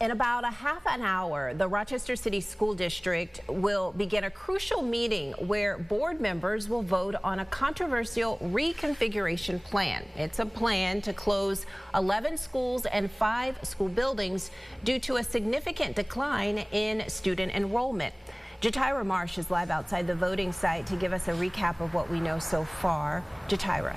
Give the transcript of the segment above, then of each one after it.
In about a half an hour, the Rochester City School District will begin a crucial meeting where board members will vote on a controversial reconfiguration plan. It's a plan to close 11 schools and five school buildings due to a significant decline in student enrollment. Jatira Marsh is live outside the voting site to give us a recap of what we know so far. Jatira.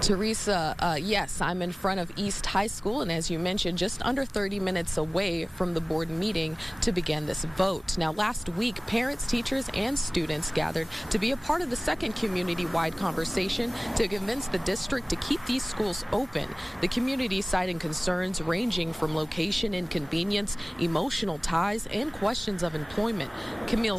Teresa, uh, yes, I'm in front of East High School, and as you mentioned, just under 30 minutes away from the board meeting to begin this vote. Now, last week, parents, teachers, and students gathered to be a part of the second community-wide conversation to convince the district to keep these schools open. The community citing concerns ranging from location inconvenience, emotional ties, and questions of employment. Camille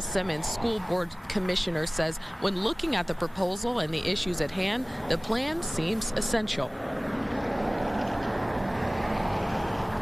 Simmons, school board commissioner, says when looking at the proposal and the issues at hand, the plan seems seems essential.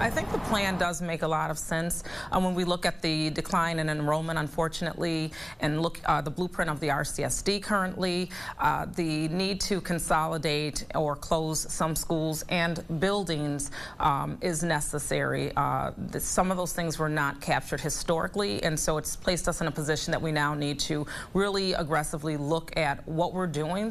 I think the plan does make a lot of sense uh, when we look at the decline in enrollment, unfortunately, and look uh, the blueprint of the RCSD currently, uh, the need to consolidate or close some schools and buildings um, is necessary. Uh, the, some of those things were not captured historically, and so it's placed us in a position that we now need to really aggressively look at what we're doing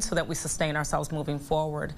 so that we sustain ourselves moving forward.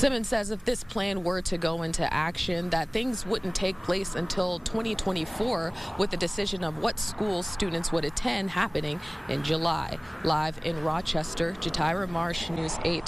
Simmons says if this plan were to go into action, that things wouldn't take place until 2024 with the decision of what schools students would attend happening in July. Live in Rochester, Jatira Marsh, News 8.